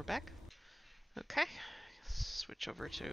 we're back. Okay. Switch over to...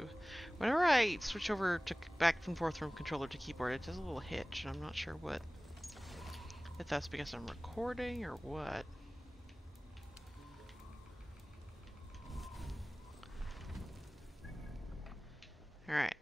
Whenever I switch over to back and forth from controller to keyboard, it does a little hitch, and I'm not sure what... If that's because I'm recording or what. Alright.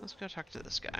Let's go talk to this guy.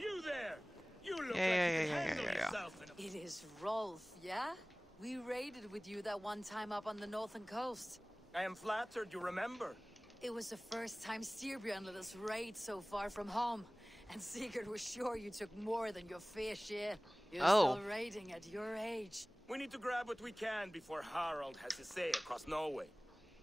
You there! You look Yeah, like yeah, you yeah, can yeah, handle yeah, yeah. yourself in a- It is Rolf, yeah? We raided with you that one time up on the northern coast. I am flattered you remember. It was the first time Styrbjörn let us raid so far from home. And Sigurd was sure you took more than your fair share. You're Oh. still raiding at your age. We need to grab what we can before Harald has his say across Norway.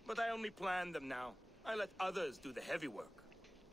But I only plan them now. I let others do the heavy work.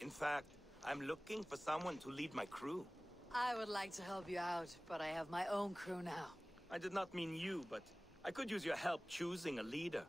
In fact, I'm looking for someone to lead my crew. I would like to help you out, but I have my own crew now. I did not mean you, but I could use your help choosing a leader.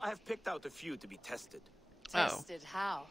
I have picked out a few to be tested. Oh. Tested how?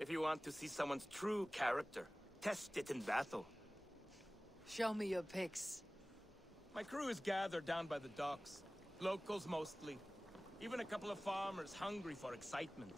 If you want to see someone's true character, test it in battle. Show me your picks. My crew is gathered down by the docks. Locals mostly. Even a couple of farmers hungry for excitement.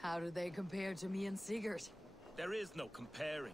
How do they compare to me and Sigurd? There is no comparing.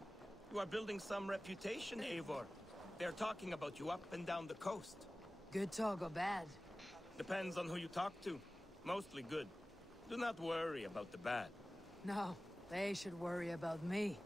You are building some reputation, Eivor. They're talking about you up and down the coast. Good talk or bad? Depends on who you talk to. Mostly good. Do not worry about the bad. No, they should worry about me.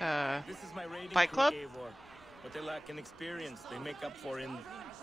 Uh, This is my raiding Fight Club? Eivor. But they lack an experience they make up for in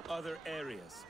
other areas.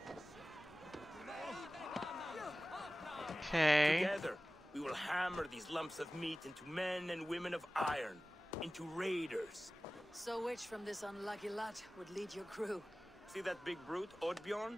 okay. Together, we will hammer these lumps of meat into men and women of iron. Into raiders. So which from this unlucky lot would lead your crew? See that big brute, Oddbjorn?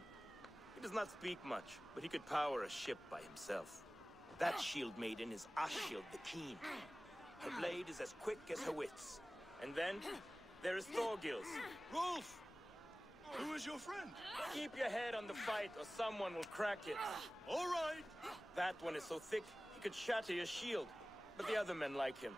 He does not speak much, but he could power a ship by himself. That shield maiden is Ashield the Keen. Her blade is as quick as her wits. And then, there is Thorgils. Rolf! Who is your friend? Keep your head on the fight or someone will crack it. All right. That one is so thick, he could shatter your shield. But the other men like him.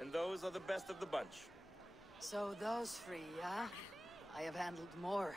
And those are the best of the bunch. So those three, yeah? I have handled more.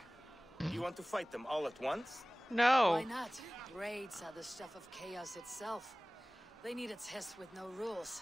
You want to fight them all at once? No. Why not? Raids are the stuff of chaos itself. They need a test with no rules.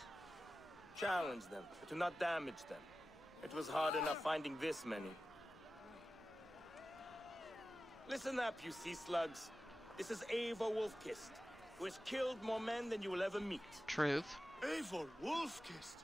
Challenge them, but do not damage them. It was hard enough finding this many. Listen up, you sea slugs. This is Eivor Wolf-Kissed, who has killed more men than you will ever meet. Truth. Eivor Wolf-Kissed.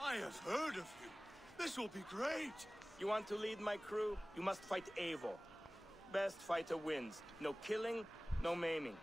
I have heard of you. This will be great. You want to lead my crew? You must fight Eivor. Best fighter wins. No killing, no maiming.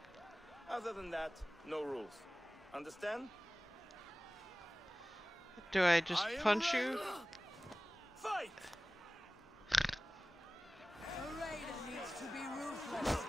Other than that, no rules. Understand? Do I just I punch ready. you? Fight! A raider needs to be ruthless.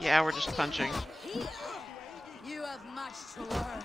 Yeah, we're just punching. You have much to learn.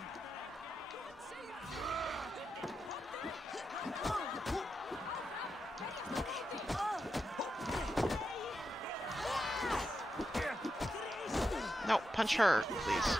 No, punch her, please.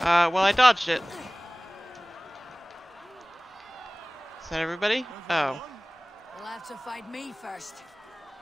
Uh, well, I dodged it. Is that everybody? Mm-hmm. Oh. Everyone? You'll have to fight me first.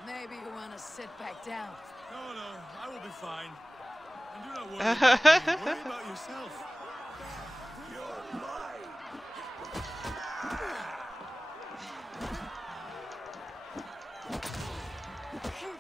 Maybe you want to sit back down. No, no, I will be fine. And do not worry about me. Worry about yourself. You're mine.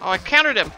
Oh, I countered him.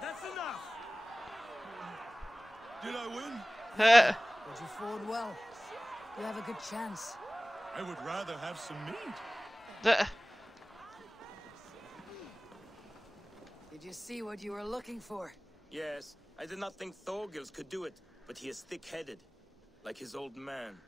That's enough! Did I win? Uh, But you fought well. You have a good chance. I would rather have some meat. the- Did you see what you were looking for? Yes, I did not think Thorgils could do it, but he is thick-headed. Like his old man.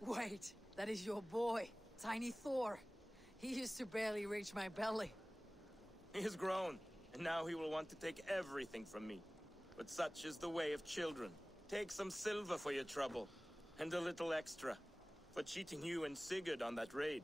Wait, that is your boy, Tiny Thor. He used to barely reach my belly. He has grown. And now he will want to take everything from me. But such is the way of children. Take some silver for your trouble. And a little extra. For cheating you and Sigurd on that raid.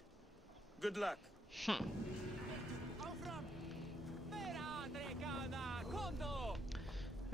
Good luck.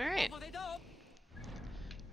Alright.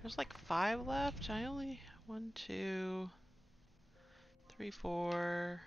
There's like five left. I only one, two, three, four,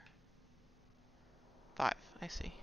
five. I see.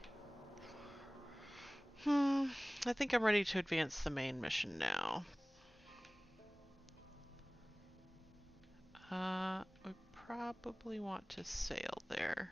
Hmm. I think I'm ready to advance the main mission now. Uh, we probably want to sail there.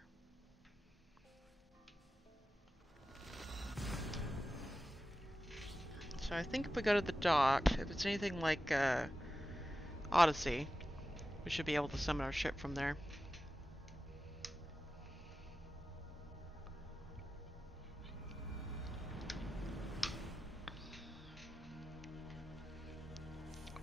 So I think if we go to the dock, if it's anything like uh, Odyssey, we should be able to summon our ship from there.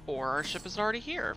Or our ship is already here.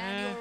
Eh.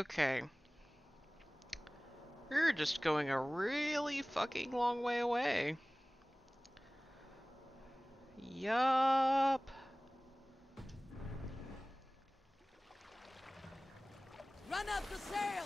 Okay. We're just going a really fucking long way away. Yup. Run up the sail.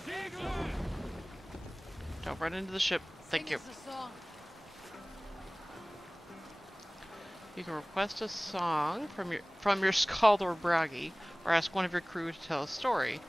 Don't run into the ship. Thank Sing you. us a song. You can request a song from your from your skald or bragi, or ask one of your crew to tell a story.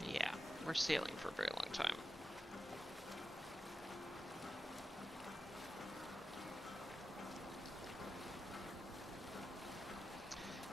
Yeah, we're sailing for a very long time.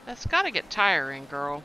That's gotta get tiring, girl.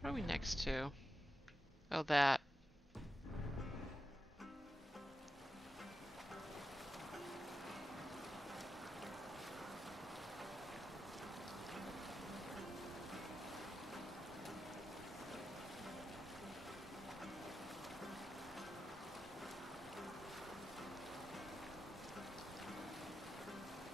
What are we next to? Oh, that.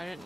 I didn't.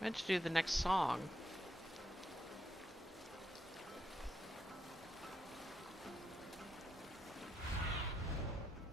I meant to do the next song.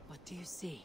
What do you see?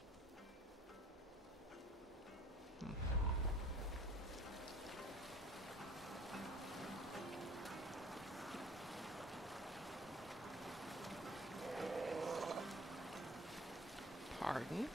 Pardon?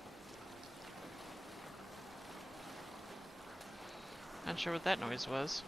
Not sure what that noise was.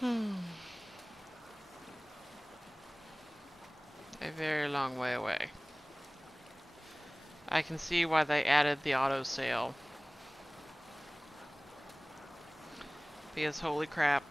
Hmm. A very long way away. I can see why they added the auto sail. Because holy crap.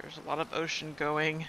There's a lot of ocean going.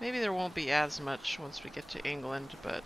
Maybe there won't be as much once we get to England, but...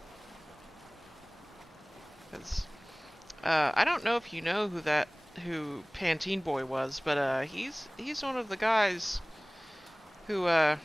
Cause, uh, I don't know if you know who that, who Pantene Boy was, but, uh, he's, he's one of the guys who, uh,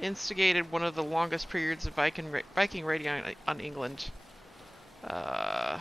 instigated one of the longest periods of Viking, Viking raiding on, on England. Uh,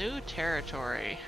New territory.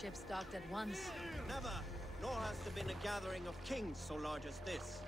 Ships docked at once? Never, nor has there been a gathering of kings so large as this.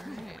Alright.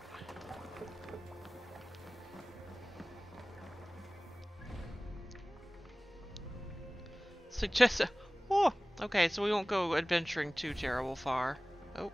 Suggest Oh! Okay, so we won't go adventuring too terrible far. Oh.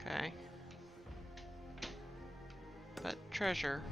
Okay. But treasure.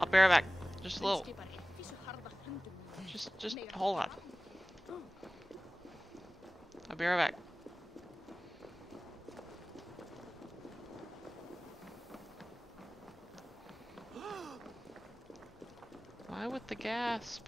I'll bear it back. Just a little. Just, just hold on. I'll be right back. Why with the gasp?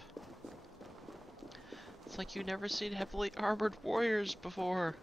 It's like you've never seen heavily armored warriors before.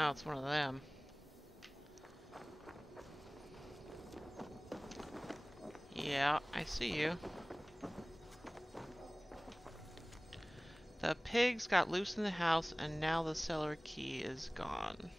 Oh, it's one of them. Yeah, I see you. The pigs got loose in the house and now the cellar key is gone.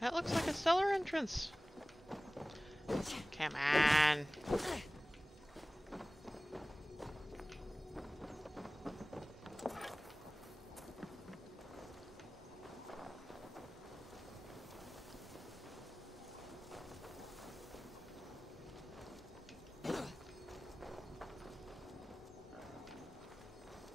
That looks like a cellar entrance. Come on.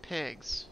Pigs.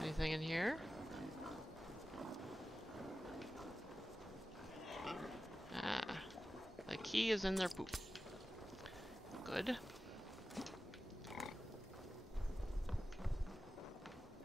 Anything in here? Ah. Is in their poop. Good.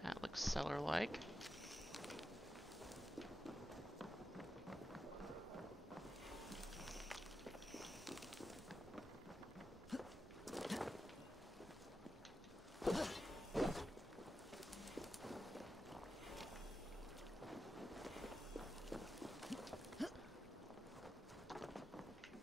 That looks cellar-like.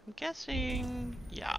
I'm guessing, yeah.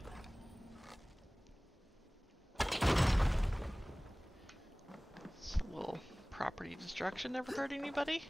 It's a little property destruction never hurt anybody.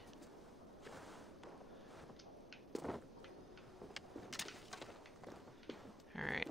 Alright.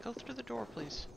Go through the door, please.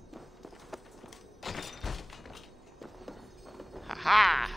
Ha-ha!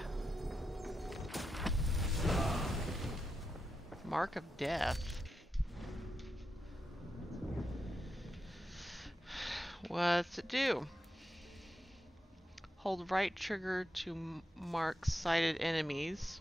Mark of death. What's it do? Hold right trigger to mark sighted enemies.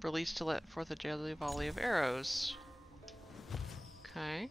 Release to let forth a deadly volley of arrows. Okay.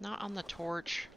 Not on the torch.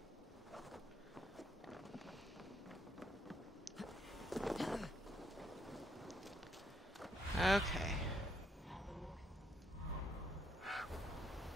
Okay.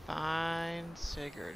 Find Sigurd.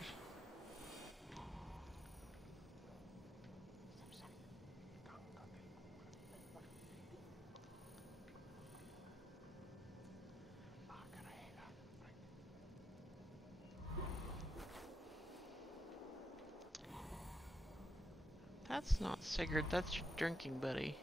That's not Sigurd, that's your drinking buddy.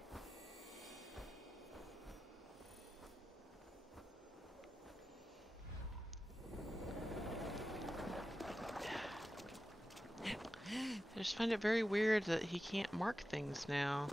I just find it very weird that he can't mark things now.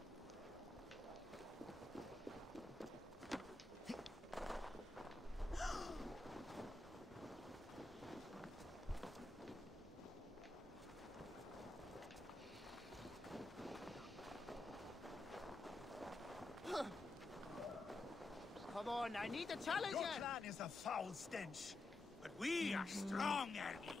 One. I need a challenger. Your clan is a foul stench. But we are strong, Ernie.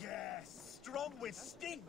Yes, strong with stink.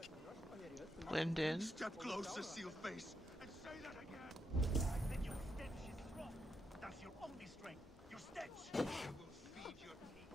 Blend in. Step closer, seal face, and say that again. I said your stench is strong. That's your only strength. Your stench. I will feed your teeth.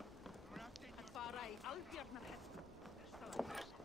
Wrapped in your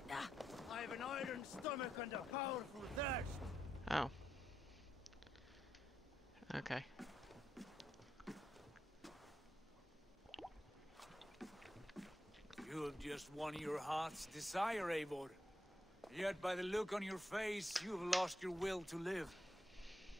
Ah, I have an iron stomach and a powerful thirst. Oh. Okay. Just won your heart's desire, Eivor. Yet by the look on your face, you have lost your will to live.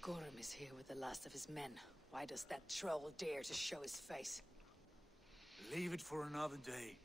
Gorm is here with the last of his men. Why does that troll dare to show his face? Leave it for another day.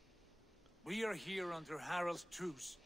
We are here under Harald's truce,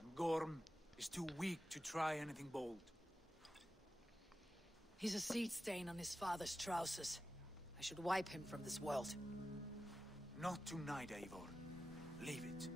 and Gorm is too weak to try anything bold. He's a seed stain on his father's trousers. I should wipe him from this world. Not tonight, Eivor. Leave it.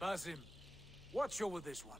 Basim, watch over this one,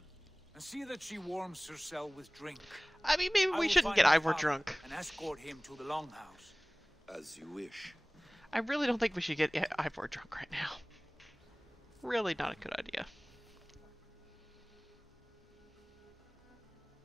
and see that she warms herself with drink. I mean, maybe we shouldn't get Ivor drunk. And escort him to the longhouse. As you wish. I really don't think we should get Ivor drunk right now. Really not a good idea.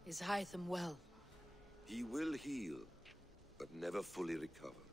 Is Hytham well? He will heal, but never fully recover.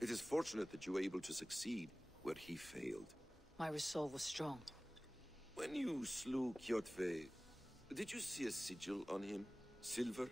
It is fortunate that you were able to succeed where he failed. My resolve was strong. When you slew Kjotve, did you see a sigil on him? Silver?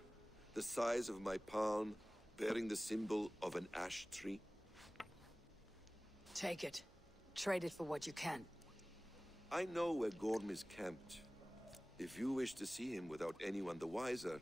The size of my palm, bearing the symbol of an ash tree? Take it. Trade it for what you can. I know where Gorm is camped. If you wish to see him without anyone the wiser,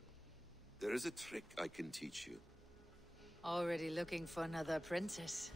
there is a trick I can teach you. Already looking for another apprentice.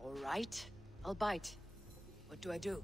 All right, I'll bite. What do I do?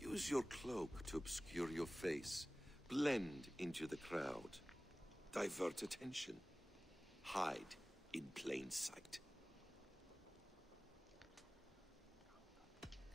Use your cloak to obscure your face. Blend into the crowd. Divert attention. Hide in plain sight.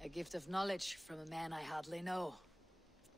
A gift of knowledge from a man I hardly know.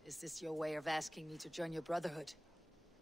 Is this your way of asking me to join your brotherhood?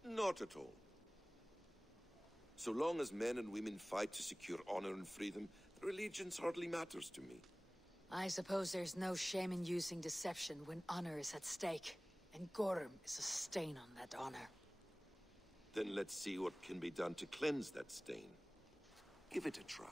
Not at all. So long as men and women fight to secure honor and freedom, their allegiance hardly matters to me. I suppose there's no shame in using deception when honor is at stake. And Gorm is a stain on that honor. Then let's see what can be done to cleanse that stain. Give it a try.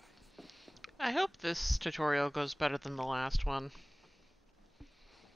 I hope this tutorial goes better than the last one.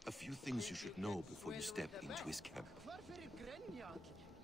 A few things you should know before you step into his camp.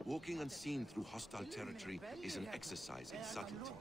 Walking unseen through hostile territory is an exercise in subtlety.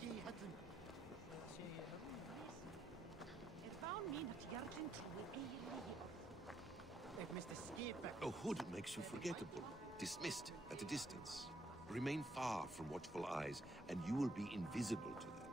A hood makes you forgettable, dismissed at a distance. Remain far from watchful eyes, and you will be invisible to them.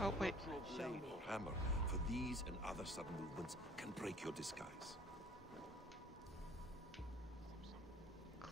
Oh, wait. Blade or hammer, for these and other sudden movements can break your disguise.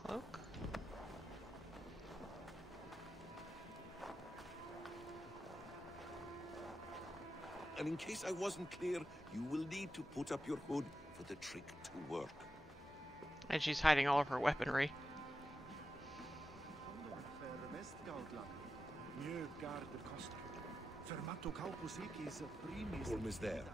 Cloak? And in case I wasn't clear, you will need to put up your hood for the trick to work. And she's hiding all of her weaponry. Gorm is there,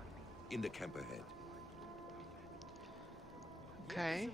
in the camp ahead. Okay.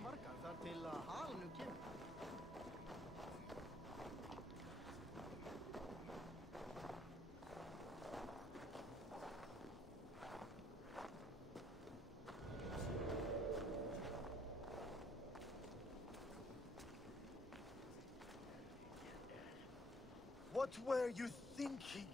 What were you thinking?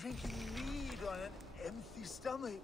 Drinking mead on an empty stomach?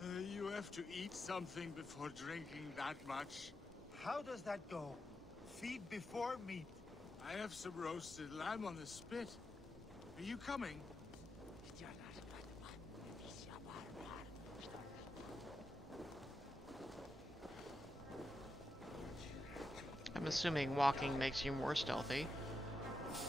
Uh, you have to eat something before drinking that much. How does that go? Feed before meat. I have some roasted lamb on the spit. Are you coming? I'm assuming walking makes you more stealthy,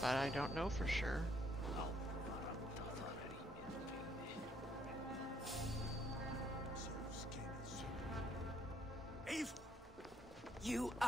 but I don't know for sure.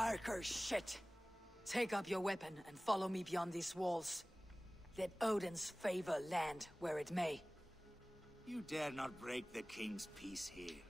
You Arker shit! Take up your weapon and follow me beyond these walls. Let Odin's favor land where it may. You dare not break the king's peace here.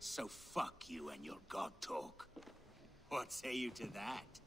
So fuck you and your god talk. What say you to that?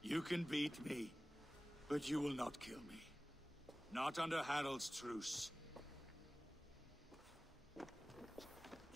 you can beat me, but you will not kill me. Not under Harald's truce.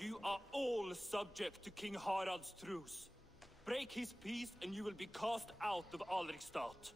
You are all subject to King Harald's truce. Break his peace and you will be cast out of Alrikstad.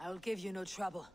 I'll give you no trouble.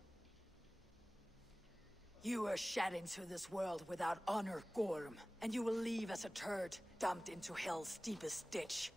You were shed into this world without honor, Gorm, and you will leave as a turd, dumped into hell's deepest ditch.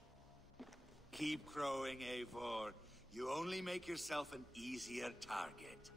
Keep crowing, Eivor. You only make yourself an easier target.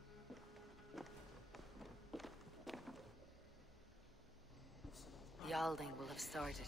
The Althing will have started.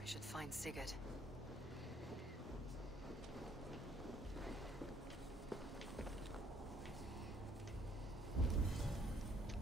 I should find Sigurd.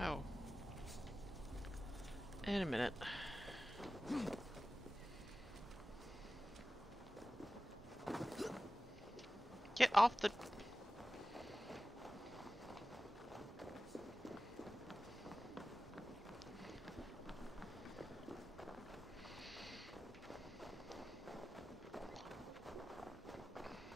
Oh. In a minute. Get off the...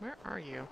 Where are you?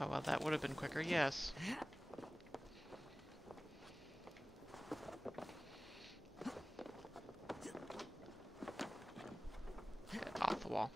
Oh, well, that would have been quicker, yes. Get off the wall.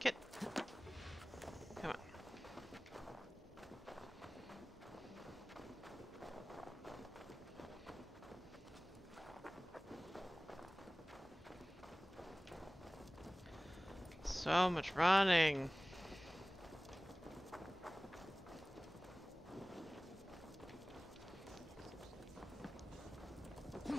Get. Come on. So much running.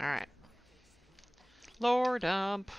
Alright. Lore dump.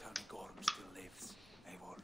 Tony Gorm still lives, Eivor.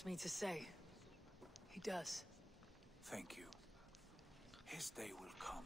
It pains me to say. He does. Thank you. His day will come.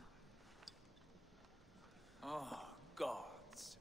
Oh, gods.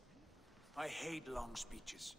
I hate long speeches.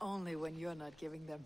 Only when you're not giving them.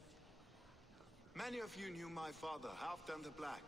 Many of you knew my father, Halfdan the Black.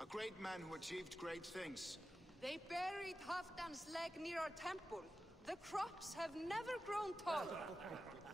A great man who achieved great things. They buried Halfdan's leg near our temple. The crops have never grown tall.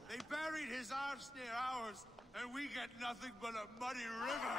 They buried his arse near ours, and we get nothing but a muddy river.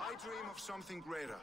I dream of something greater.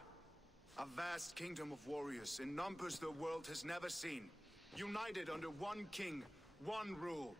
A vast kingdom of warriors in numbers the world has never seen. United under one king, one rule.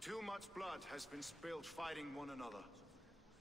Too much blood has been spilled fighting one another.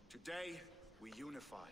Today, we unify.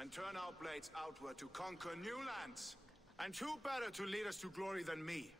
And turn our blades outward to conquer new lands. And who better to lead us to glory than me?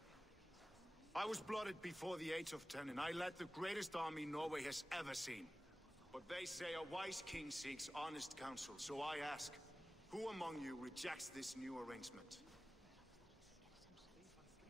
I was blooded before the age of ten, and I led the greatest army Norway has ever seen. But they say a wise king seeks honest counsel, so I ask, who among you rejects this new arrangement?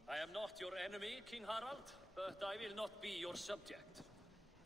I am not your enemy, King Harald, but I will not be your subject.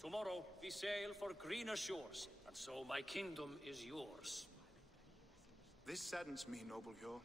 Tomorrow we sail for greener shores, and so my kingdom is yours. This saddens me, noble Hjor.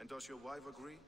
And does your wife agree?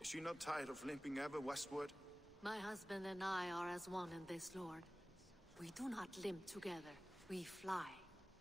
Is she not tired of limping ever westward? My husband and I are as one in this, Lord. We do not limp together. We fly.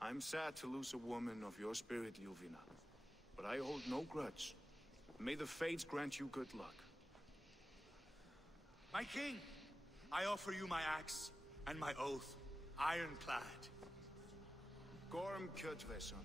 I'm sad to lose a woman of your spirit, Yuvina. But I hold no grudge. May the fates grant you good luck. My king, I offer you my axe and my oath, ironclad. Gorm Kjötveson,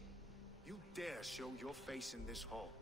you dare show your face in this hall.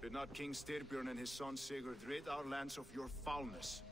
Did not King Styrbjörn and his son Sigurd rid our lands of your foulness?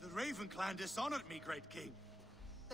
The Raven clan dishonored me, great king.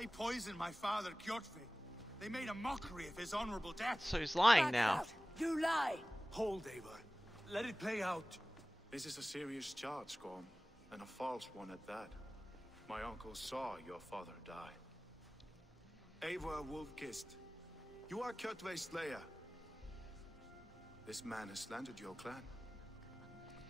They poisoned my father, Kjotve. They made a mockery of his honorable death. So he's lying now. You lie! Hold, Eivor. Let it play out. This is a serious charge, Gorm, and a false one at that. My uncle saw your father die. Eivor Wolf-Kissed, you are Kjotve's slayer. This man has slandered your clan.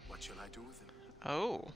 What shall I do with him? Oh.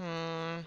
Hmm.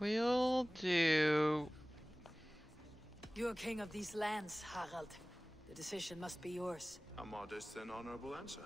We'll do... You're king of these lands, Harald. The decision must be yours. A modest and honorable answer.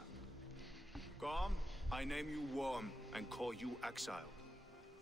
Gorm, I name you Worm and call you exiled.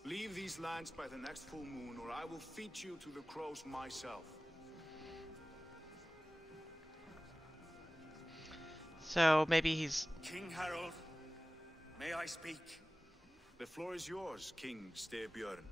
Leave these lands by the next full moon, or I will feed you to the crows myself. So maybe he's... King Harald, may I speak? The floor is yours, King Styrbjörn.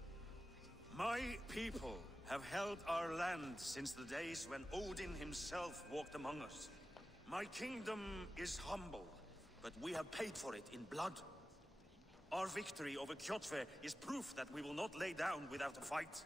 My people have held our land since the days when Odin himself walked among us. My kingdom is humble, but we have paid for it in blood. Our victory over Kjotve is proof that we will not lay down without a fight.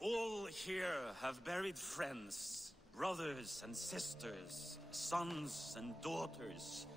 All here have buried friends, brothers and sisters, sons and daughters.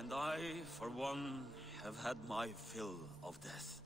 And I, for one, have had my fill of death.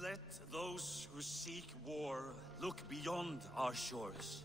Let those who seek war look beyond our shores.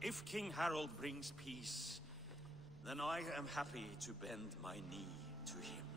If King Harald brings peace, then I am happy to bend my knee to him.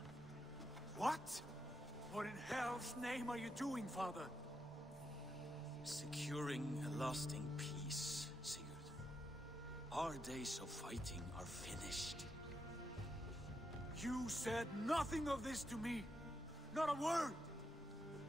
What? What in hell's name are you doing, father? Securing a lasting peace, Sigurd. Our days of fighting are finished. You said nothing of this to me. Not a word.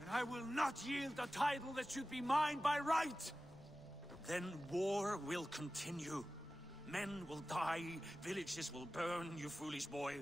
And I will not yield a title that should be mine by right. Then war will continue. Men will die, villages will burn, you foolish boy.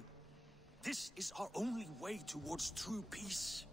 This is our only way towards true peace.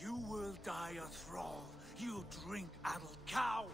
You will die a thrall. You drink addled cow.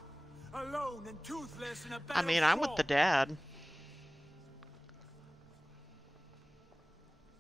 Alone and toothless in a bed I mean, I'm with the dad.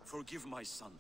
Forgive my son.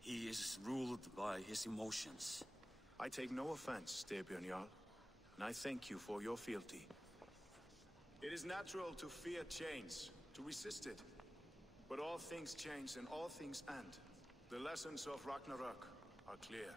He is ruled by his emotions. I take no offense, Styrbjörn Jarl, and I thank you for your fealty. It is natural to fear change, to resist it. But all things change and all things end. The lessons of Ragnarok are clear.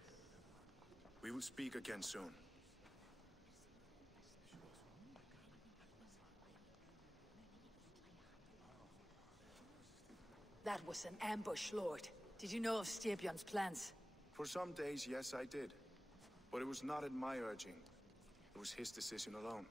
We will speak again soon. That was an ambush, Lord. Did you know of Styrbjörn's plans? For some days, yes, I did. But it was not at my urging. It was his decision alone.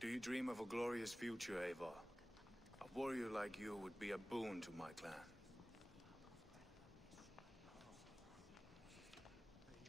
Do you dream of a glorious future, Eivor? A warrior like you would be a boon to my clan.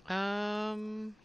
Um...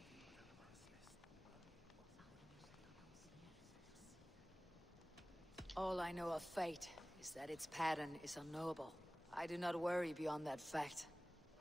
All I know of fate is that its pattern is unknowable. I do not worry beyond that fact.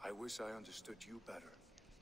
I wish I understood you better.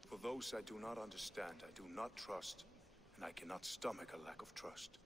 For those I do not understand, I do not trust, and I cannot stomach a lack of trust.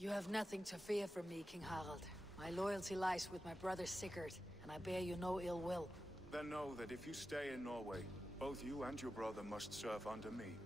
You have nothing to fear from me, King Harald. My loyalty lies with my brother Sigurd, and I bear you no ill will. Then know that if you stay in Norway, both you and your brother must serve under me.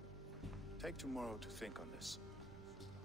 Take tomorrow to think on this.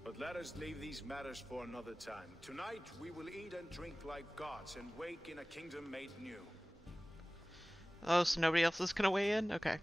But let us leave these matters for another time. Tonight, we will eat and drink like gods and wake in a kingdom made new. Oh, so nobody else is gonna weigh in? Okay.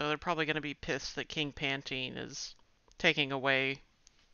So they're probably gonna be pissed that King Pantene is taking away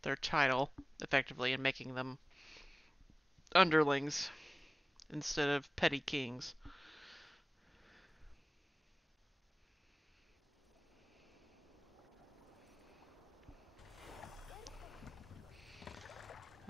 their title, effectively, and making them underlings instead of petty kings.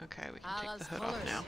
Okay, we can take the hood off now.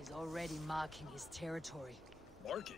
He's already marking his territory. Marking?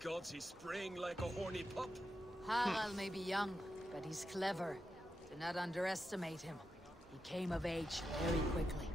Gods, he's spraying like a horny pup. Harald may be young, but he's clever. Do not underestimate him. He came of age very quickly.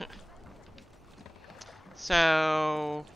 So,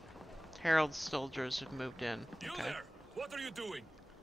Harald's soldiers have moved in. You okay. there! What are you doing?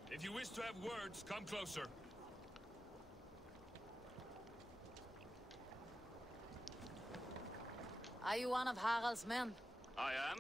If you wish to have words, come closer. Are you one of Harald's men? I am.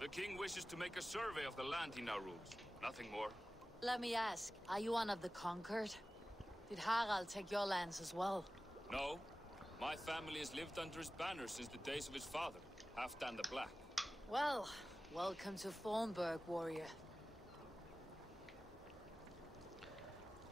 The king wishes to make a survey of the land he now rules. Nothing more. Let me ask, are you one of the conquered? Did Harald take your lands as well? No. My family has lived under his banner since the days of his father, Halfdan the Black. Well, welcome to Fornburg, warrior.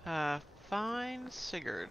Uh, fine Sigurd.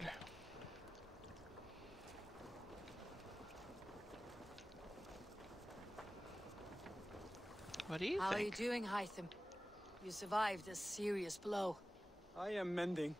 What do you How are you doing, Hytham? You survived a serious blow. I am mending.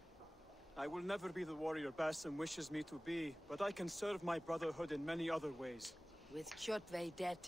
I will never be the warrior Basim wishes me to be, but I can serve my brotherhood in many other ways. With Kjotve dead,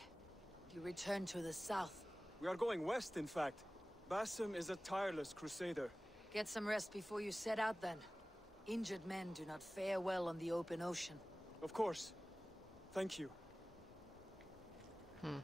you return to the south. We are going west, in fact. Basim is a tireless crusader. Get some rest before you set out then. Injured men do not fare well on the open ocean. Of course. Thank you. Hmm.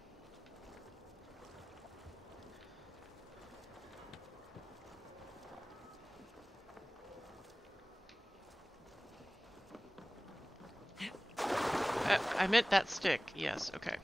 Uh, I meant that stick. Yes, okay.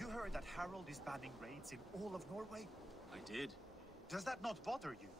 You heard that Harald is banning raids in all of Norway? I did. Does that not bother you?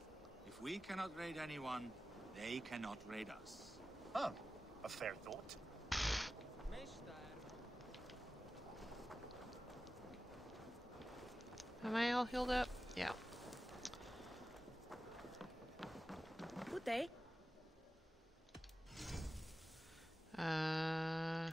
If we cannot raid anyone, they cannot raid us. Huh. A fair thought. Am I all healed up? Yeah. Good day. Uh,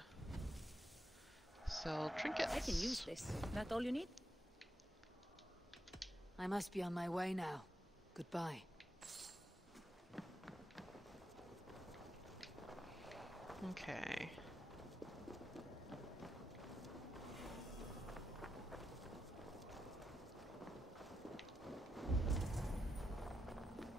sell trinkets. I can use this. That all you need? I must be on my way now. Goodbye. Okay.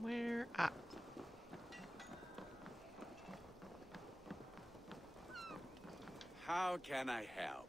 Where? Ah. How can I help?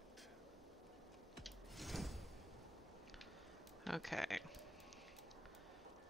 Okay.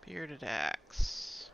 Bearded axe.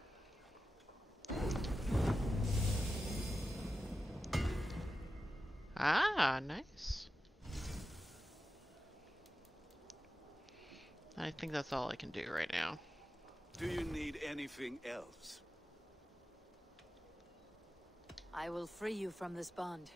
Ah, nice. I think that's all I can do right now. Do you need anything else? I will free you from this bond.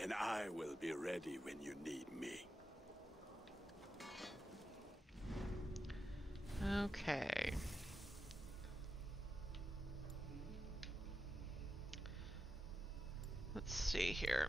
And I will be ready when you need me. Okay. Let's see here.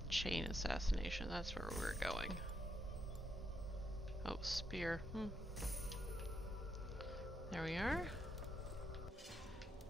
Chain assassination, that's where we're going. Spear. Hmm. There we are.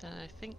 Then I think...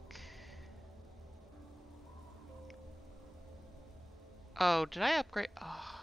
Oh, did I upgrade? Oh.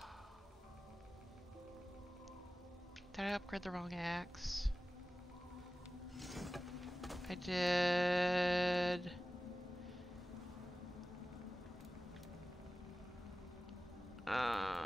Did I upgrade the wrong axe? I did... Uh,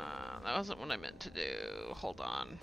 that wasn't what I meant to do. Hold on.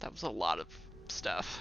That was a lot of stuff.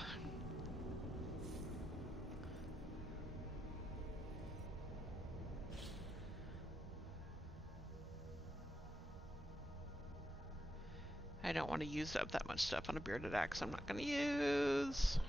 I don't want to use up that much stuff on a bearded axe I'm not going to use.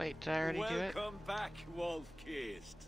Wait, did I already Welcome do it? Welcome back, Wolf-Kissed.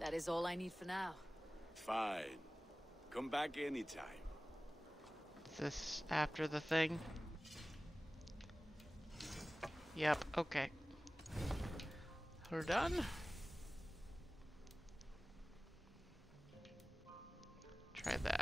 That is all I need for now. Fine. Come back anytime. This after the thing? Yep, okay. We're done. Try that.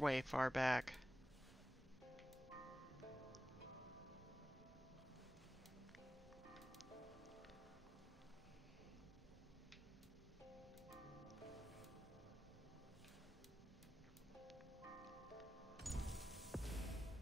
Way far back.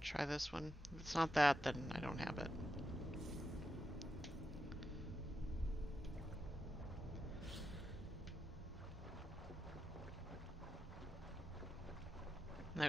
Try this one. If it's not that, then I don't have it.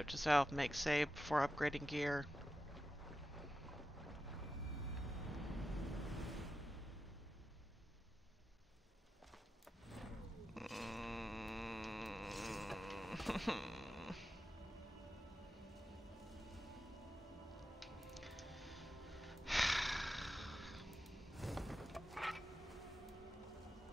Note to self, make save before upgrading gear.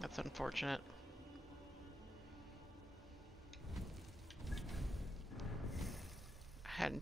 That's unfortunate.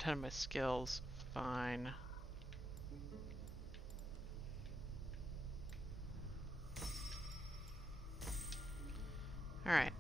I hadn't my skills. Fine. Alright.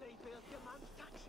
They built your taxes,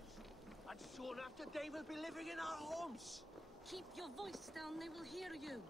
and soon after they will be living in our homes. Keep your voice down, they will hear you.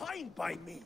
Fine by me.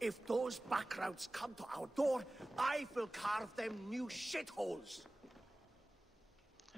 If those bakraufs come to our door, I will carve them new shitholes.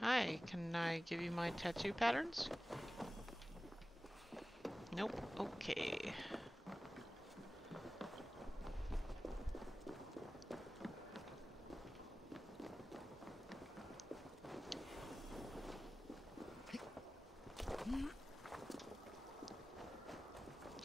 Hi, can I give you my tattoo patterns? Nope. Okay.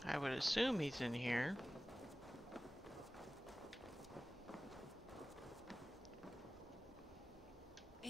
I would assume he's in here.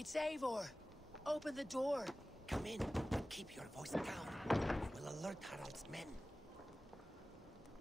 It's Eivor. Open the door. Come in, but keep your voice down. We will alert Harald's men.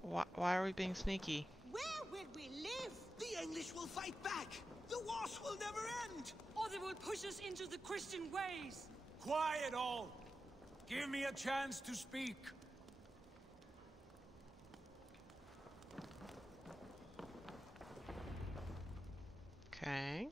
Why, why are we being sneaky? Where will we live? The English will fight back. The wars will never end. Or they will push us into the Christian ways. Quiet all! Give me a chance to speak. Okay.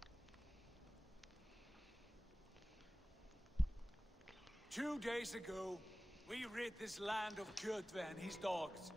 Two days ago, we rid this land of Kjotve and his dogs.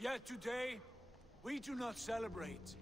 Yet today, we do not celebrate.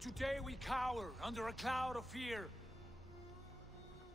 Today we cower under a cloud of fear.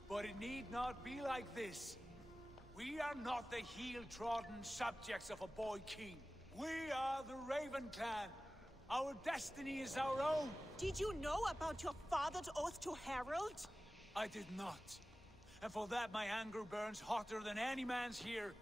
But it need not be like this. We are not the heel-trodden subjects of a boy king. We are the Raven Clan. Our destiny is our own. Did you know about your father's oath to Harald? I did not. And for that my anger burns hotter than any man's here.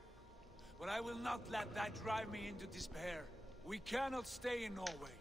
But I will not let that drive me into despair. We cannot stay in Norway.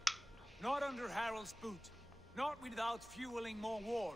Not under Harald's boot. Not without fueling more war.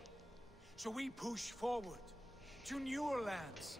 So we push forward. To newer lands.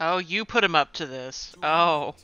Oh, you put him up to this. Oh.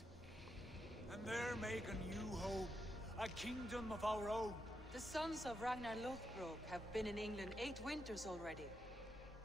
And there make a new home. A kingdom of our own. The sons of Ragnar Lothbrok have been in England eight winters already.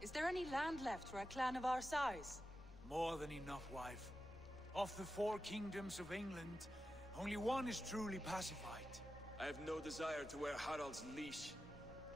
Is there any land left for a clan of our size? More than enough, wife. Of the four kingdoms of England, only one is truly pacified. I have no desire to wear Harald's leash.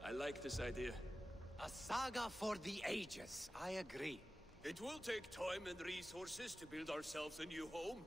I like this idea. A saga for the ages. I agree. It will take time and resources to build ourselves a new home,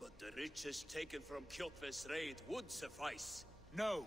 but the riches taken from Kjotve's raid would suffice. No.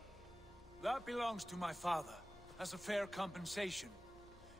That belongs to my father, as a fair compensation.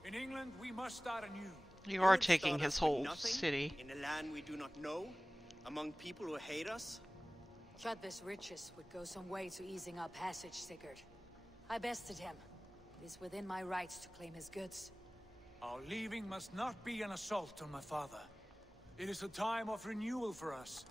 In England, we must start anew. You are taking his whole city. In a land we do not know? Among people who hate us? Kjotve's riches would go some way to easing our passage, Sigurd. I bested him. It is within my rights to claim his goods. Our leaving must not be an assault on my father. It is a time of renewal for us.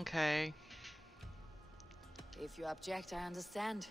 Okay. If you object, I understand.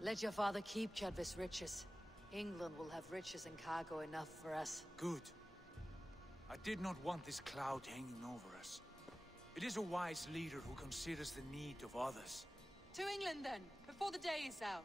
Let your father keep Kjotve's riches. England will have riches and cargo enough for us. Good. I did not want this cloud hanging over us. It is a wise leader who considers the need of others. To England then, before the day is out.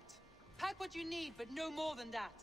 Pack what you need, but no more than that.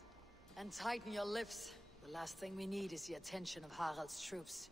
And tighten your lips. The last thing we need is the attention of Harald's troops.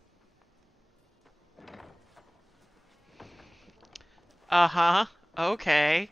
Uh-huh. Okay.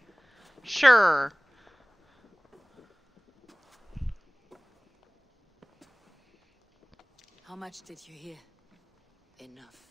Sure. How much did you hear? Enough.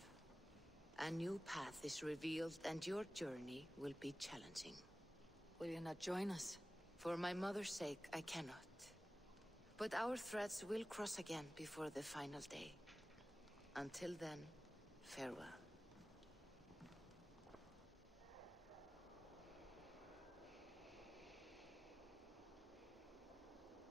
A new path is revealed and your journey will be challenging. Will you not join us? For my mother's sake, I cannot. But our threads will cross again before the final day. Until then, farewell.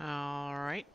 All right.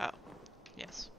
Oh, yes.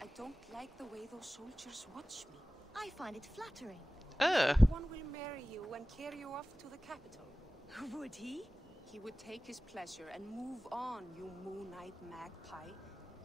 I don't like the way those soldiers watch me. I find it flattering. Ugh. One will marry you and carry you off to the capital. Would he? He would take his pleasure and move on, you Moon Knight magpie,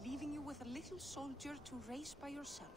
leaving you with a little soldier to raise by yourself.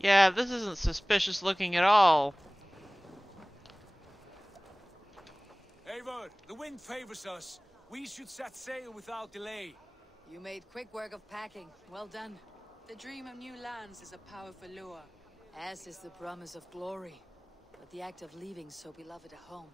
Yeah, this isn't suspicious looking at all. Eivor, the wind favors us. We should set sail without delay. You made quick work of packing. Well done. The dream of new lands is a powerful lure. As is the promise of glory. But the act of leaving so beloved a home,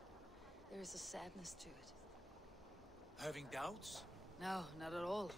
there is a sadness to it. Having doubts? No, not at all.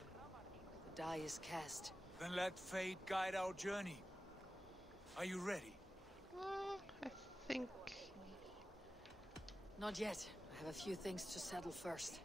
The die is cast. Then let fate guide our journey. Are you ready? I think... Not yet. I have a few things to settle first.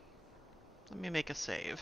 Let me make a save.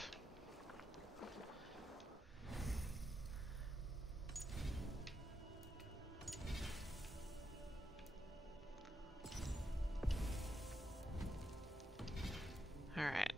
Alright.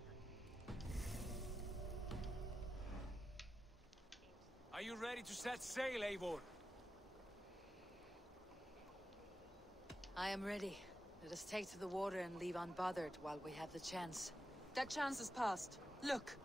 Are you ready to set sail, Eivor? I am ready. Let us take to the water and leave unbothered while we have the chance. That chance is past. Look.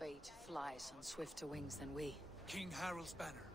Fate flies on swifter wings than we. King Harald's banner.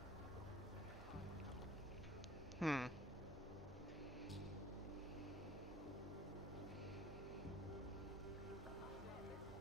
Hmm.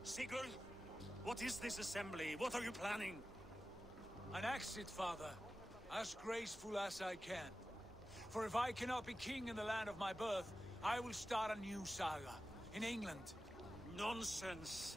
Sigurd, what is this assembly? What are you planning? An exit, father. As graceful as I can. For if I cannot be king in the land of my birth, I will start a new saga. In England. Nonsense.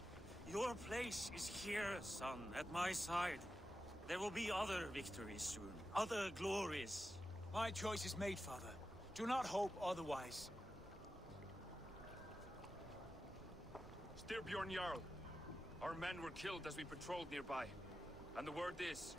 Your place is here, son, at my side. There will be other victories soon. Other glories. My choice is made, father. Do not hope otherwise. Styrbjorn Jarl. Our men were killed as we patrolled nearby. And the word is,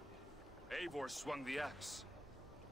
Eivor swung the axe.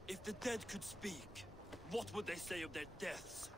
If the dead could speak, what would they say of their deaths, wolf-kissed?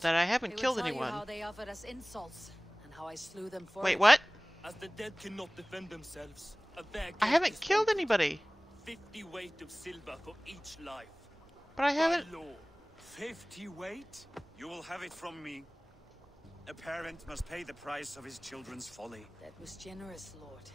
That I haven't They killed tell anyone. You how they offered us insults and how I slew them for Wait, it. what? As the dead cannot defend themselves, a bear I haven't killed wanted. anybody. Fifty weight of silver for each life. But I haven't... By law. Fifty weight? You will have it from me. A parent must pay the price of his children's folly. That was generous, Lord.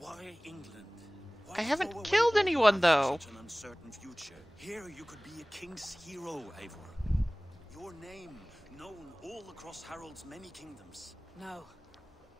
Why England? Why I haven't killed anyone, though. an uncertain future. Here you could be a king's hero, Eivor. Your name known all across Harald's many kingdoms. No.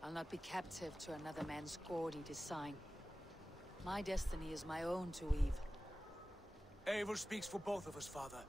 I'll not be captive to another man's gaudy design. My destiny is my own to weave. Eivor speaks for both of us, father.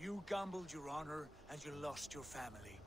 You gambled your honor, and you lost your family.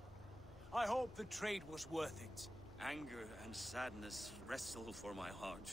I hope the trade was worth it. Anger and sadness wrestle for my heart,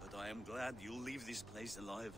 but I am glad you'll leave this place alive.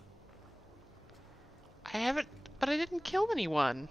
I haven't, but I didn't kill anyone.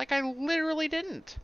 Like, I literally didn't.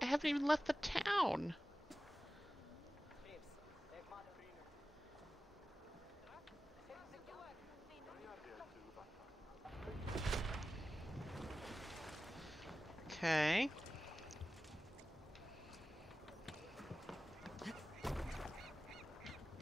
I haven't even left the town. Okay.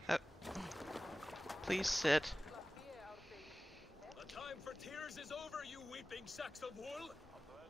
Oh. Please sit. The time for tears is over, you weeping sacks of wool.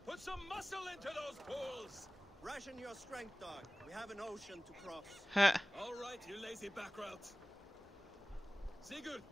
Put some muscle into those pools. Ration your strength, dog. We have an ocean to cross. Huh. All right, you lazy bakrauf. Sigurd,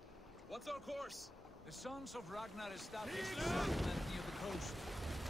what's our course? The sons of Ragnar established a settlement near the coast.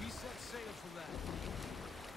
We set sail for that.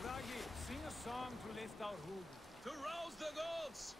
Ragi, sing a song to lift our hood. To rouse the gods!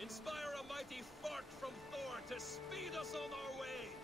Inspire a mighty fart from Thor to speed us on our way!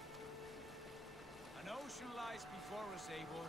An ocean lies before us, Eivor,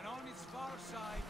and on its far side,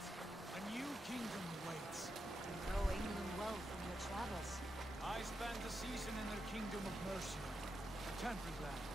a new kingdom waits. You know England well from your travels. I spent a season in their kingdom of Mercia, a temperate land,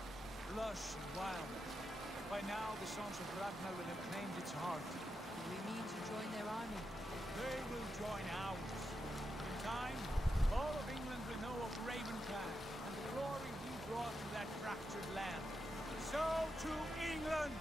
lush and wild. By now, the sons of Ragnar will have claimed its heart. Do we mean to join their army? They will join ours. In time, all of England will know of Ravenclan and the glory we brought to that fractured land. So to England,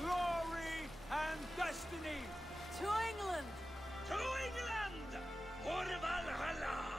glory and destiny. To England! To England! For Valhalla!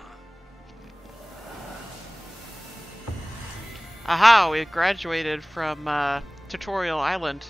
Aha, we graduated from uh, Tutorial Island.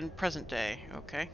In present day, okay.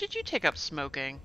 Did you take up smoking?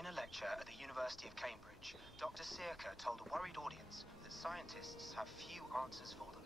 In a lecture at the University of Cambridge, Dr. Searcher told a worried audience that scientists have few answers for them.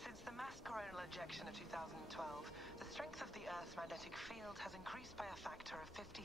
Since the mass coronal ejection of 2012, the strength of the Earth's magnetic field has increased by a factor of 50,000.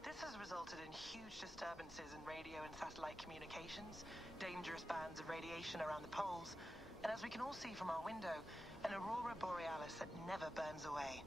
This has resulted in huge disturbances in radio and satellite communications, dangerous bands of radiation around the poles, and as we can all see from our window, an aurora borealis that never burns away.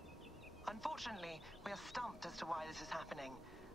Unfortunately, we are stumped as to why this is happening,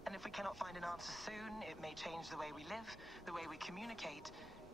and if we cannot find an answer soon, it may change the way we live, the way we communicate,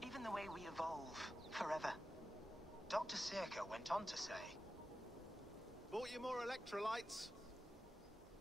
even the way we evolve, forever. Dr. Searcher went on to say, Bought you more electrolytes?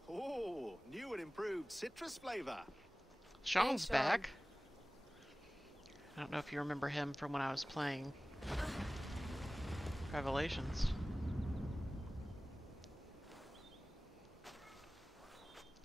Oh, new and improved citrus flavor. Sean's Sean. back. I don't know if you remember him from when I was playing Revelations.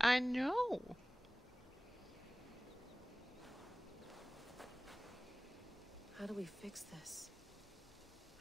I know. How do we fix this?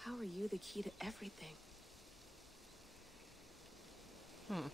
How are you the key to everything? Hmm.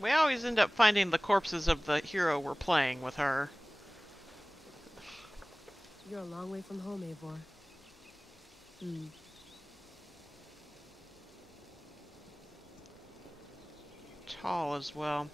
We always end up finding the corpses of the hero we're playing with her. You're a long way from home, Eivor. Hmm. Tall as well.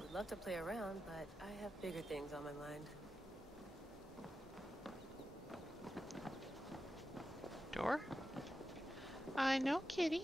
Would love to play around, but I have bigger things on my mind. Door? Uh, I know, kitty.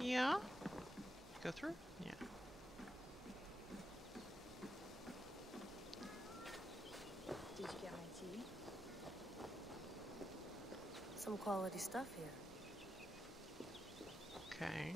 Yeah? Go through? Yeah. Did you get my tea? Some quality stuff here. Okay.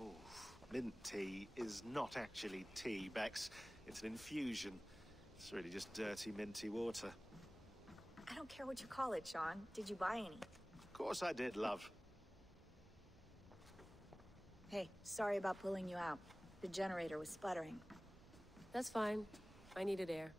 Oof. Mint tea is not actually tea, Bex. It's an infusion. It's really just dirty, minty water. I don't care what you call it, Sean. Did you buy any? Of course I did, love. Hey, sorry about pulling you out. The generator was sputtering. That's fine. I needed air.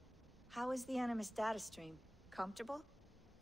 How is the Animus data stream? Comfortable?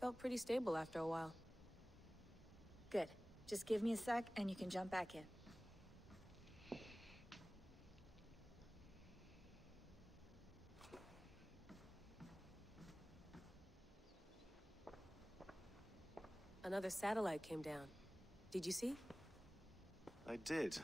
Felt pretty stable after a while. Good. Just give me a sec and you can jump back in. Another satellite came down. Did you see? I did.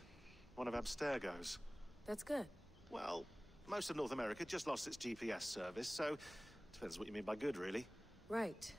One of Abstergo's. That's good. Well, most of North America just lost its GPS service, so depends what you mean by good, really. Right.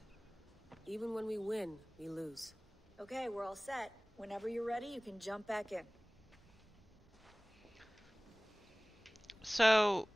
Even when we win, we lose. Okay, we're all set. Whenever you're ready, you can jump back in. So,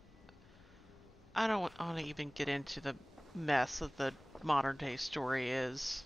I don't want to even get into the mess of the modern day story is.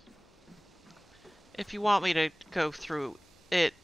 If you want me to go through it,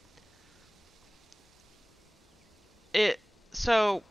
it, so,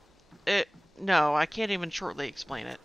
it, no, I can't even shortly explain it.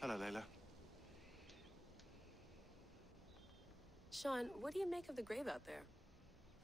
Hello, Layla. Sean, what do you make of the grave out there?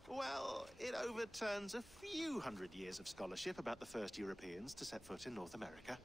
Well, it overturns a few hundred years of scholarship about the first Europeans to set foot in North America.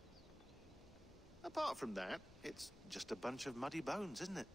Apart from that, it's just a bunch of muddy bones, isn't it?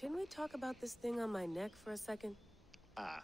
Can we talk about this thing on my neck for a second? Ah,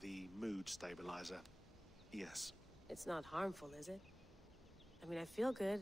the mood stabilizer. Yes. It's not harmful, is it? I mean, I feel good,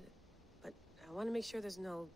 but I want to make sure there's no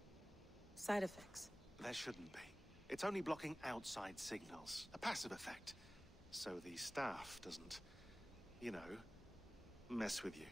side effects. There shouldn't be. It's only blocking outside signals, a passive effect. So the staff doesn't, you know, mess with you.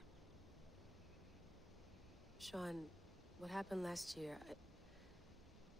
Sean, what happened last year,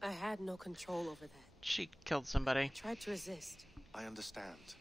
I, I had no control over that. She killed somebody. I tried to resist. I understand.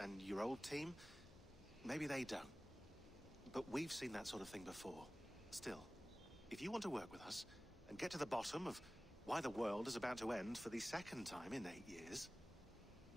And your old team, maybe they don't. But we've seen that sort of thing before. Still, if you want to work with us and get to the bottom of why the world is about to end for the second time in eight years,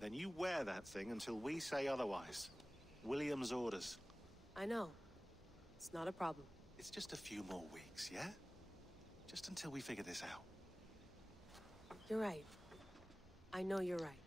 then you wear that thing until we say otherwise. William's orders. I know. It's not a problem. It's just a few more weeks, yeah? Just until we figure this out. You're right. I know you're right.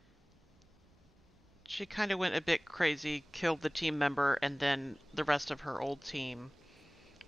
She kind of went a bit crazy, killed the team member, and then the rest of her old team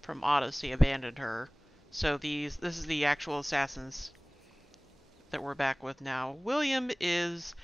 from Odyssey abandoned her. So these this is the actual assassins that we're back with now. William is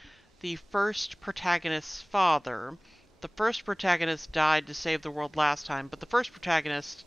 the first protagonist's father. The first protagonist died to save the world last time, but the first protagonist,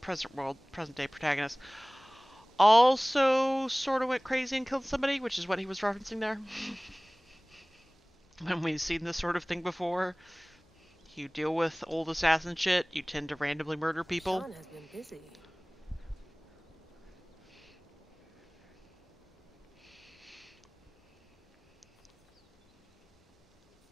present world, present day protagonist, also sort of went crazy and killed somebody, which is what he was referencing there. when we've seen this sort of thing before, you deal with old assassin shit, you tend to randomly murder people.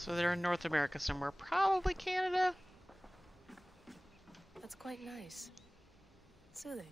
So they're in North America somewhere, probably Canada. That's quite nice. Soothing.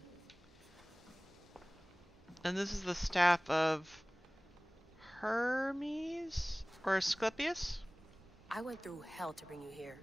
And this is the staff of Hermes or Asclepius? I went through hell to bring you here.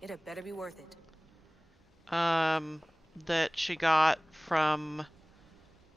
It had better be worth it. Um, that she got from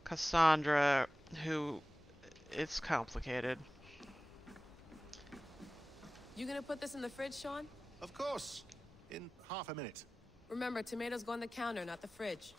Cassandra, who it's complicated. You gonna put this in the fridge, Sean? Of course. In half a minute. Remember, tomatoes go on the counter, not the fridge.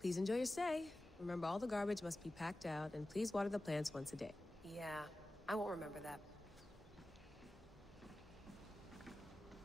Please enjoy your stay. Remember, all the garbage must be packed out, and please water the plants once a day. Yeah, I won't remember that.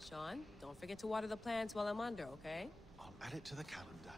Sean, don't forget to water the plants while I'm under, okay? I'll add it to the calendar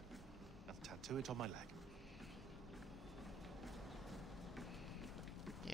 I'll tattoo it on my leg.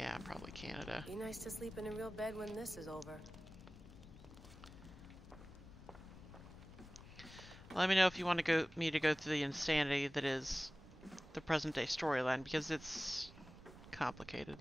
Yeah, probably Canada. Be nice to sleep in a real bed when this is over. Let me know if you want to go me to go through the insanity that is the present day storyline because it's complicated.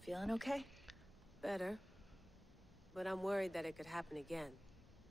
Feeling okay? Better. But I'm worried that it could happen again.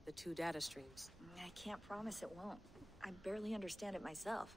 The two data streams. I can't promise it won't. I barely understand it myself.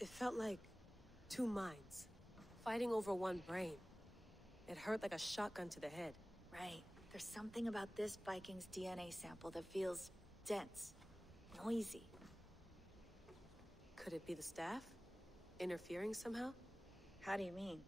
It felt like two minds, fighting over one brain. It hurt like a shotgun to the head. Right. There's something about this Viking's DNA sample that feels dense, noisy. Could it be the staff? Interfering somehow? How do you mean?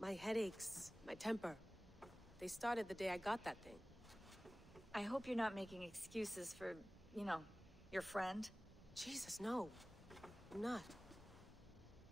My headaches, my temper. They started the day I got that thing. I hope you're not making excuses for, you know, your friend. Jesus, no. I'm not.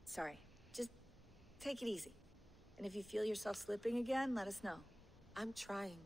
Sorry. Just take it easy. And if you feel yourself slipping again, let us know. I'm trying.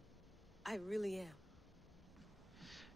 I really am.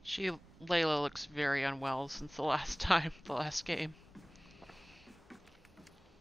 She, Layla looks very unwell since the last time, the last game.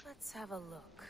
Let's have a look.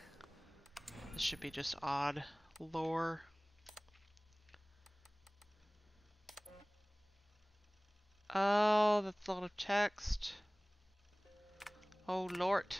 This should be just odd lore. Oh, that's a lot of text. Oh, Lord.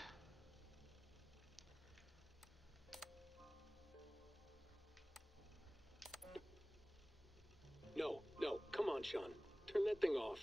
On, Sean. Turn that thing off.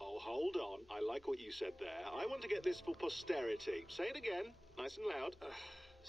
Oh, hold on. I like what you said there. I want to get this for posterity. Say it again, nice and loud. Uh,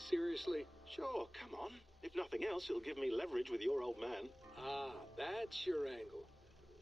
seriously? Sure, come on. If nothing else, it'll give me leverage with your old man. Ah, that's your angle.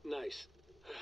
Nice.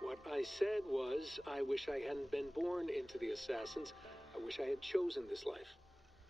What I said was, I wish I hadn't been born into the Assassins. I wish I had chosen this life.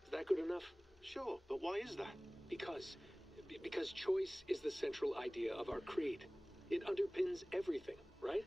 Is that good enough? Sure, but why is that? Because. Because choice is the central idea of our creed. It underpins everything, right?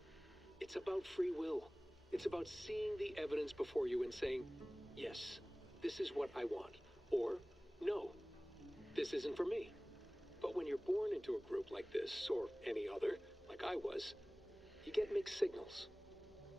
It's about free will. It's about seeing the evidence before you and saying, yes, this is what I want. Or, no, this isn't for me. But when you're born into a group like this, or any other, like I was, you get mixed signals.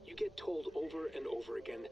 You get told over and over again,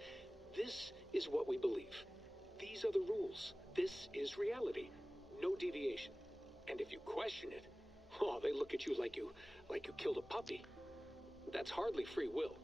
this is what we believe. These are the rules. This is reality. No deviation. And if you question it, oh, they look at you like you like you killed a puppy. That's hardly free will.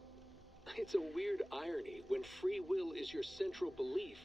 It's a weird irony when free will is your central belief,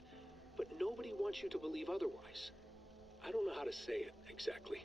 but nobody wants you to believe otherwise. I don't know how to say it exactly,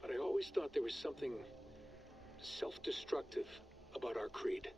but I always thought there was something self-destructive about our creed.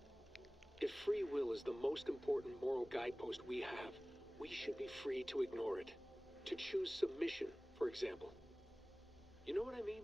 If free will is the most important moral guidepost we have, we should be free to ignore it. To choose submission, for example. You know what I mean?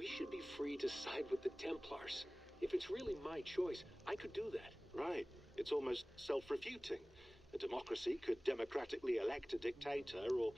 We should be free to side with the Templars. If it's really my choice, I could do that. Right. It's almost self-refuting. A democracy could democratically elect a dictator or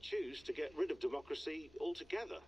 choose to get rid of democracy altogether.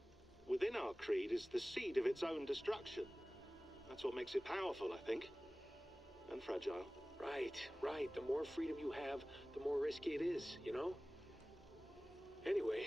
Within our creed is the seed of its own destruction. That's what makes it powerful, I think. And fragile. Right, right. The more freedom you have, the more risky it is, you know? Anyway,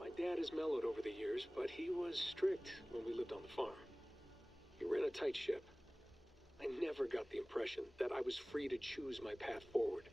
my dad has mellowed over the years, but he was strict when we lived on the farm. He ran a tight ship. I never got the impression that I was free to choose my path forward.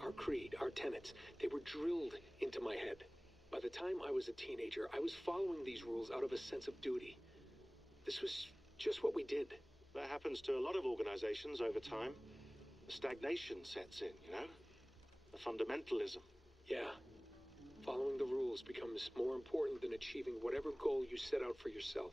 Our creed, our tenets, they were drilled into my head. By the time I was a teenager, I was following these rules out of a sense of duty. This was just what we did. That happens to a lot of organizations over time. Stagnation sets in, you know? The fundamentalism. Yeah. Following the rules becomes more important than achieving whatever goal you set out for yourself.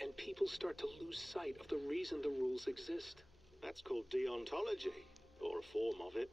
And people start to lose sight of the reason the rules exist. That's called deontology, or a form of it.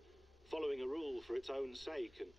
Following a rule for its own sake and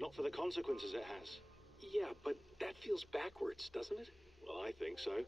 not for the consequences it has. Yeah, but that feels backwards, doesn't it? Well, I think so.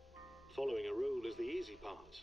Following a rule is the easy part.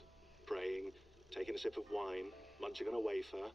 Praying, taking a sip of wine, munching on a wafer.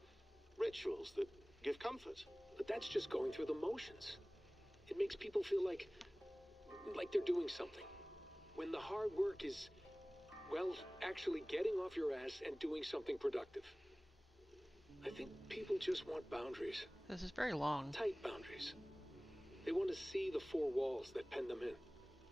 Rituals that give comfort. But that's just going through the motions. It makes people feel like. like they're doing something. When the hard work is. well, actually getting off your ass and doing something productive. I think people just want boundaries. This is very long. Tight boundaries. They want to see the four walls that pen them in.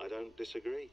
I don't disagree.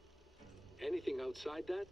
Anything outside that,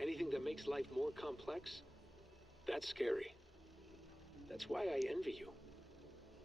anything that makes life more complex, that's scary. That's why I envy you.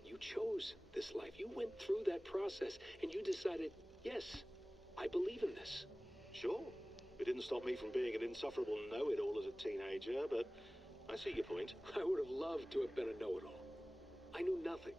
You chose this life. You went through that process and you decided, yes, I believe in this. Sure. It didn't stop me from being an insufferable know-it-all as a teenager, but I see your point. I would have loved to have been a know-it-all. I knew nothing.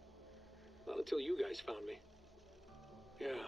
Not until you guys found me. Yeah.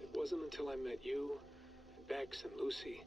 It wasn't until I met you, and Bex, and Lucy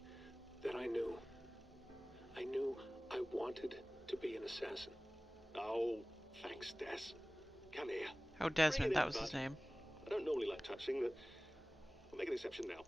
that I knew. I knew I wanted to be an assassin. Oh, thanks, Des. Come here. Oh, Desmond, that was his name. I don't normally like touching, but I'll make an exception now.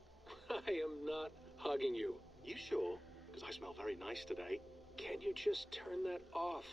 I am not hugging you. You sure? Because I smell very nice today. Can you just turn that off?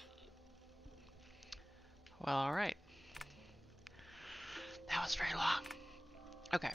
Well, alright. That was very long. Okay.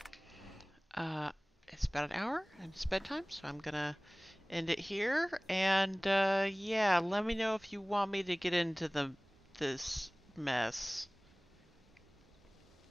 Uh, it's about an hour and it's bedtime, so I'm gonna end it here. And, uh, yeah, let me know if you want me to get into the this mess.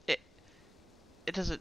It, it doesn't,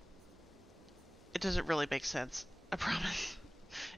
it doesn't really make sense. I promise.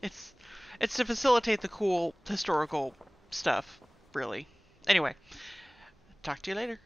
It's, it's to facilitate the cool historical stuff, really. Anyway, talk to you later.